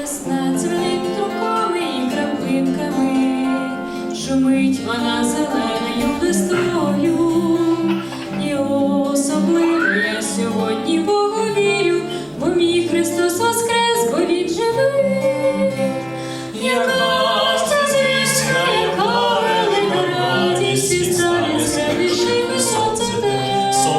весна цвілить трубками і крапинками, шумить вона зеленою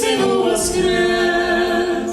воістину воскрес.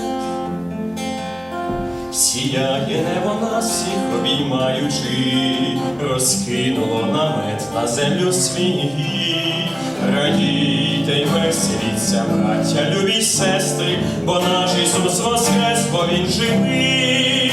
сіяє небо нас всіх обіймаючи, розкинуло намет на землю сніги. Радійте й веселіться, браття, любі сестри, бо наш Ісус воскрес, бо Він живий.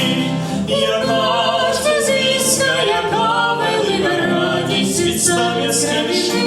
Яка ж це звістка, яка велика радість, від сна яскравіших,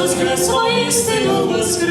воскрес воістину воскрес.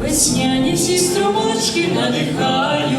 Весняні всі струмочки надихають,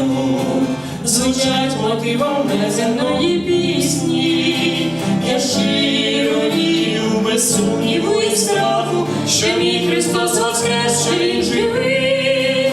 звучать мотивом неземної пісні. Я щиро вірю, без сумніву і страху, що мій Христос воскрес, що Він живий.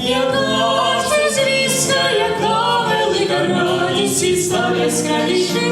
Яка це звістка, яка велика радість, і став яскравішим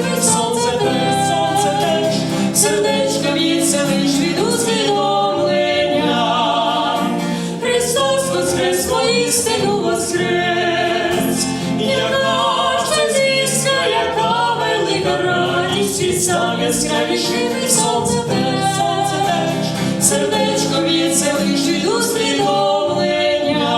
істину воскрес, яка ще звістка, яка велика радість, і сам яскравіший сонце теж, сонце теж, сердечко в'ється лишить усвідомлення.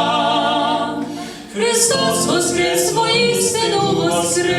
Христос воскрес, воістину воскрес.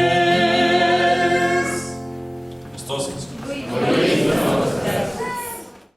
Христос воскрес.